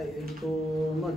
はいえっ、とまあ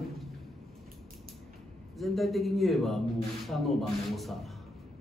全体的に言えばもうターンオーバーの多さ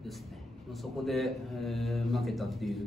ですね、まあ、そこで、えー、負けたっていう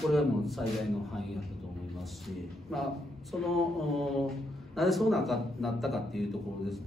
これはもう最大の範囲だったと思いますし、まあ、そのなぜそうなかなったかっていうところですね。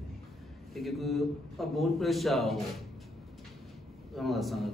結局、まあ、ボールプレッシャーを山田さんが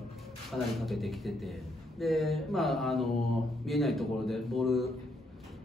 かなりかけてきててで、まあ、あの見えないところでボール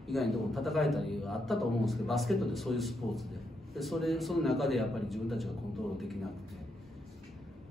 以外のところ叩かれたりはあったと思うんですけどバスケットってそういうスポーツで。でそれその中でやっぱり自分たちがコントロールできなくて、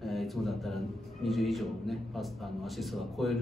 えー、いつもだったら20以上ねパスあのアシストが超える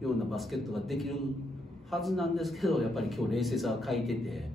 ようなバスケットができるはずなんですけどやっぱり今日冷静さは欠いてて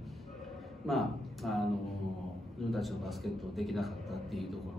まああの自分たちのバスケットできなかったっていうとこ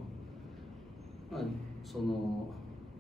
ろ、まあ、その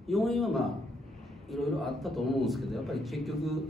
要因はまあいろいろあったと思うんですけどやっぱり結局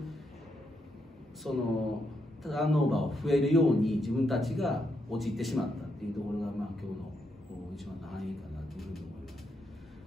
そのターンオーバーを増えるように自分たちが陥ってしまったっていうところが、まあ、今日の一番の範囲かなというふうに思います。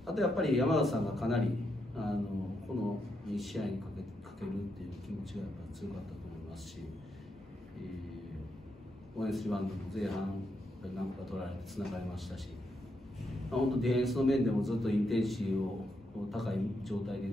あとやっぱり山田さんがかなりあのこの1試合にかけかけるっていう気持ちがやっぱ強かったと思いますし、えー、オフェンスリバウンドも前半何個か取られてつながりましたし、まあ、本当ディフェンスの面でもずっとインテンシティを高い状態で、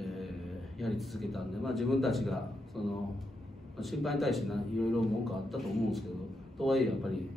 えー、やり続けたんで、まあ、自分たちがその心配に対していろいろ文句あったと思うんですけどとはいえやっぱり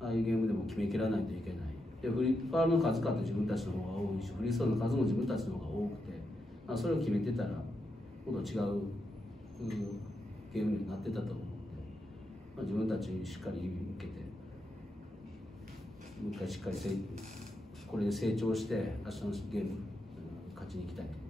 ああいうゲームでも決めきらないといけない。でフリファールの数かって自分たちの方が多いしフリースローの数も自分たちの方が多くて、まあ、それを決めてたらもっと違うゲームになってたと思うので、まあ、自分たちにしっかり向けてもう一回しっかりこれで成長して明日のゲーム勝ちに行きたいと。